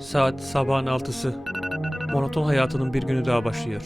Saat sabahın altısı. Monoton hayatının bir günü daha başlıyor.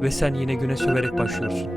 Ve sen yine güne söverek başlıyorsun.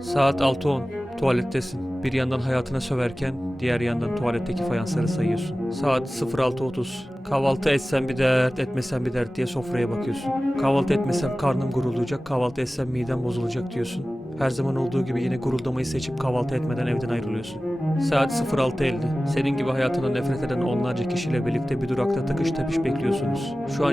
Saat 6.10. Tuvalettesin. Bir yandan hayatına söverken diğer yandan tuvaletteki fayansları sayıyorsun. Saat 06.30. Kahvaltı etsem bir dert, etmesem bir dert diye sofraya bakıyorsun. Kahvaltı etmesem karnım gurulayacak, kahvaltı etsem midem bozulacak diyorsun. Her zaman olduğu gibi yine guruldamayı seçip kahvaltı etmeden evden ayrılıyorsun. Saat 06.50. Senin gibi hayatına nefret eden onlarca kişiyle birlikte bir durakta takış tepiş bekliyorsunuz. Şu an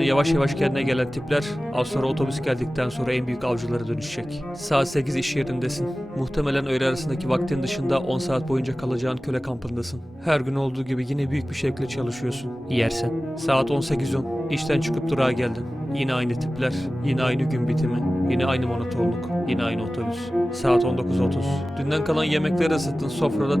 yavaş yavaş kendine gelen tipler az sonra otobüs geldikten sonra en büyük avcılara dönüşecek. Saat 8 iş yerindesin. Muhtemelen öğle arasındaki vaktin dışında 10 saat boyunca kalacağın köle kampındasın. Her gün olduğu gibi yine büyük bir şevkle çalışıyorsun. Yersen. Saat 18.10. İşten çıkıp durağa geldin. Yine aynı tipler, yine aynı gün bitimi, yine aynı monotonluk, yine aynı otobüs. Saat 19.30. Dünden kalan yemekleri ısıttın, sofrada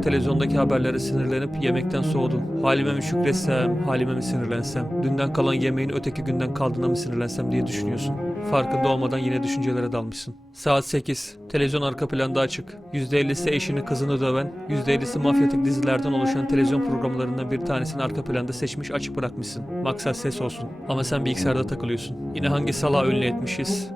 televizyondaki haberlere sinirlenip yemekten soğudun. Halime mi şükretsem, halime mi sinirlensem, dünden kalan yemeğin öteki günden kaldığına mı sinirlensem diye düşünüyorsun. Farkında olmadan yine düşüncelere dalmışsın. Saat 8. Televizyon arka planda açık. %50'si eşini kızını döven, %50'si mafyatik dizilerden oluşan televizyon programlarından bir tanesini arka planda seçmiş açık bırakmışsın. Maksat ses olsun. Ama sen bilgisayarda takılıyorsun. Yine hangi salağı ünlü etmişiz?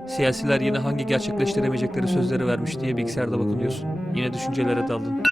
Siyasiler yine hangi gerçekleştiremeyecekleri sözleri vermiş diye bilgisayarda bakınıyorsun. Yine düşüncelere daldın.